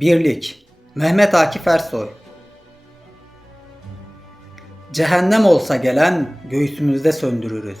Birlik Mehmet Akif Ersoy Cehennem olsa gelen göğsümüzde söndürürüz.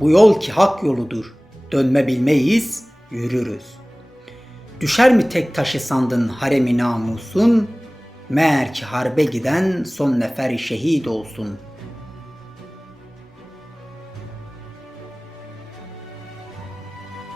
Bu yol ki hak yoludur. Dönme bilmeyiz, yürürüz. Düşer mi tek taşı sandın haremi namusun? Meğer ki harbe giden son neferi şehit olsun.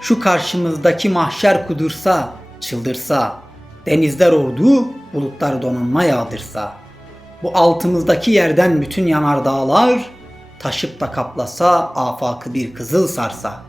Şu karşımızdaki mahşer kudursa, çıldırsa, denizler ordu, bulutlar donanma yağdırsa, bu altımızdaki yerden bütün yanardağlar, taşıp da kaplasa, afakı bir kızıl sarsa.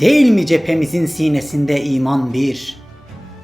Değil mi cephemizin sinesinde iman bir,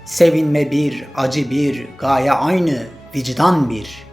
sevinme bir, acı bir, gaye aynı, vicdan bir.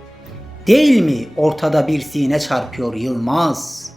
Değil mi ortada bir sine çarpıyor yılmaz,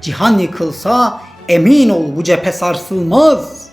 cihan yıkılsa emin ol bu cephe sarsılmaz.